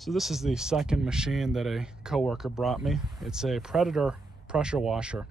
So this is the second machine that a coworker brought me. It's a Predator pressure washer.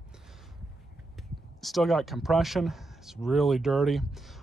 Still got compression. It's really dirty.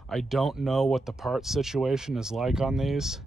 I don't know what the part situation is like on these.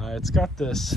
Uh, it's got this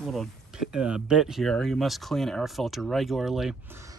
little uh, bit here. You must clean air filter regularly.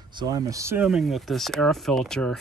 So I'm assuming that this air filter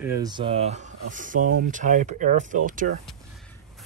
is uh, a foam type air filter.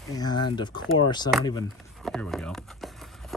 And of course, I don't even, here we go.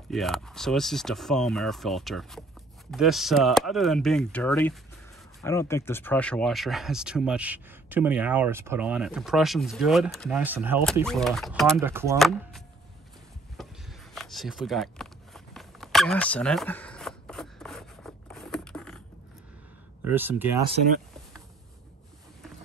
Yeah, so it's just a foam air filter. This, uh, other than being dirty, I don't think this pressure washer has too much, too many hours put on it. Compression's good, nice and healthy for a Honda clone. see if we got gas in it. There is some gas in it.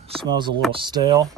Smells a little stale.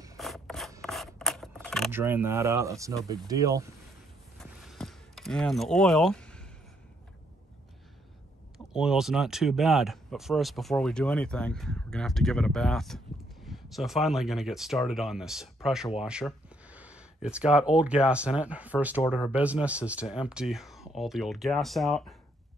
So we'll drain that out, that's no big deal. And the oil, oil's not too bad. But first, before we do anything, we're gonna have to give it a bath. So finally gonna get started on this pressure washer. It's got old gas in it. First order of business is to empty all the old gas out.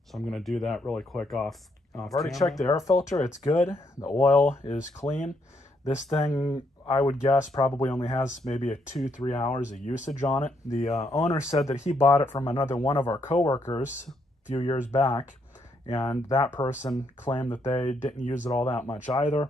So I'm gonna do that really quick off. off I've already camera. checked the air filter, it's good. The oil is clean. This thing I would guess probably only has maybe a two, three hours of usage on it. The uh, owner said that he bought it from another one of our coworkers a few years back, and that person claimed that they didn't use it all that much either.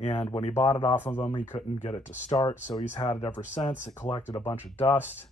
And when he bought it off of them, he couldn't get it to start, so he's had it ever since. It collected a bunch of dust,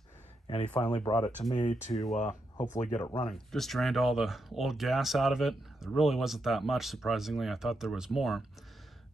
and he finally brought it to me to uh, hopefully get it running. Just drained all the old gas out of it. There really wasn't that much, surprisingly. I thought there was more.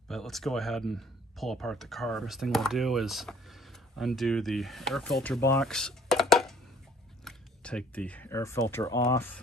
But let's go ahead and pull apart the car. First thing we'll do is undo the air filter box, take the air filter off,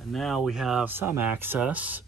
and now we have some access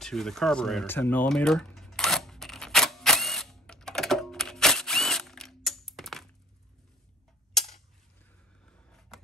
to the carburetor. 10 millimeter.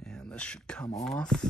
And this should come off.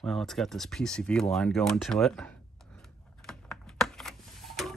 Well, it's got this PCV line going to it.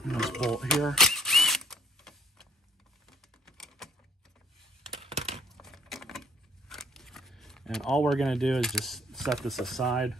And this bolt here. And all we're gonna do is just set this aside.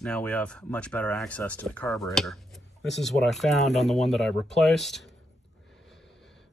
Now we have much better access to the carburetor. This is what I found on the one that I replaced.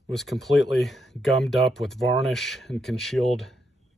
It was completely gummed up with varnish and congealed,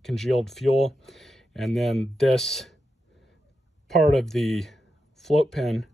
congealed fuel. And then this part of the float pin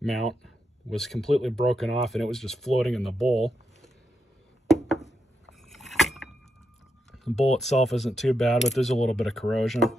mount was completely broken off and it was just floating in the bowl. The bowl itself isn't too bad, but there's a little bit of corrosion.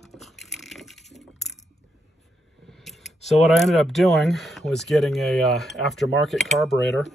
So what I ended up doing was getting a uh, aftermarket carburetor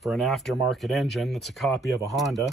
for an aftermarket engine that's a copy of a Honda.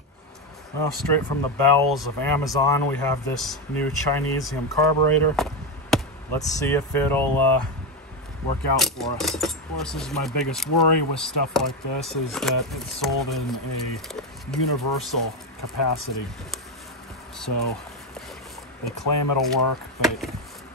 Well, straight from the bowels of Amazon, we have this new Chinesium carburetor. Let's see if it'll uh, work out for us. Of course, this is my biggest worry with stuff like this is that it's sold in a universal capacity. So they claim it'll work, but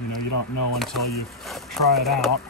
you know, you don't know until you try it out.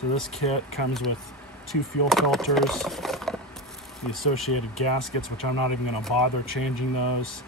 So this kit comes with two fuel filters, the associated gaskets, which I'm not even gonna bother changing those,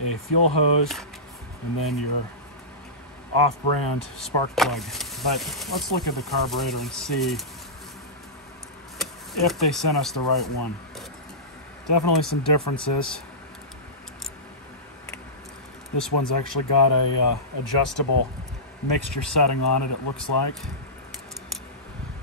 a fuel hose, and then your off-brand spark plug. But let's look at the carburetor and see if they sent us the right one. Definitely some differences. This one's actually got a uh, adjustable mixture setting on it, it looks like.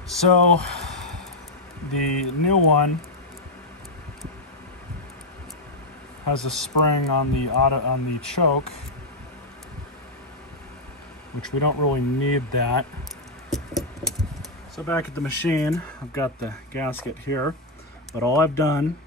So the new one has a spring on the auto on the choke, which we don't really need that. So back at the machine, I've got the gasket here, but all I've done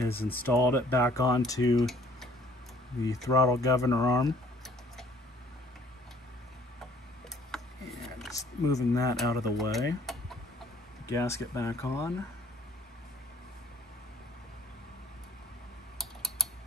is installed it back onto the throttle governor arm. And just moving that out of the way. Gasket back on.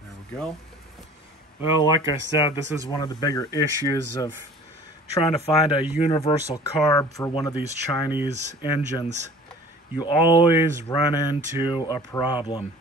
There we go. Well, like I said, this is one of the bigger issues of trying to find a universal carb for one of these Chinese engines. You always run into a problem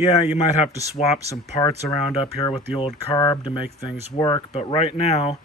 Yeah, you might have to swap some parts around up here with the old carb to make things work, but right now,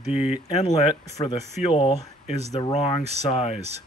the inlet for the fuel is the wrong size.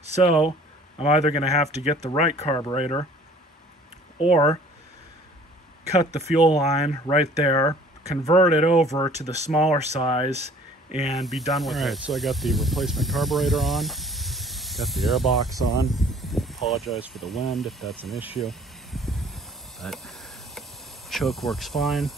So, I'm either going to have to get the right carburetor or cut the fuel line right there, convert it over to the smaller size, and be done with All right, it. so I got the replacement carburetor on, got the airbox on. Apologize for the wind if that's an issue, but choke works fine.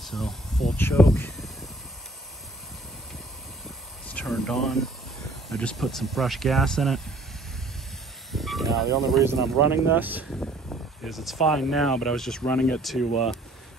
So full choke, it's turned on. I just put some fresh gas in it. Now the only reason I'm running this is it's fine now, but I was just running it to uh,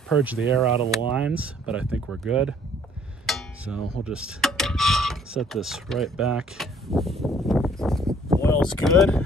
purge the air out of the lines, but I think we're good. So we'll just set this right back. Oil's good.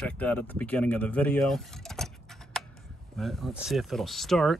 Check that at the beginning of the video. But let's see if it'll start.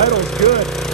Idle's good.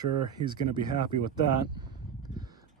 Sure he's going to be happy with that.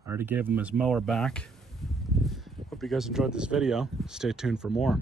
I already gave him his mower back. Hope you guys enjoyed this video. Stay tuned for more.